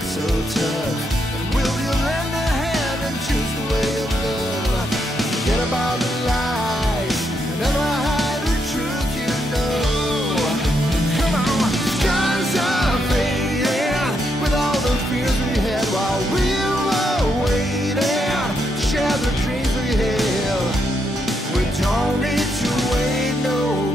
so tough. And will you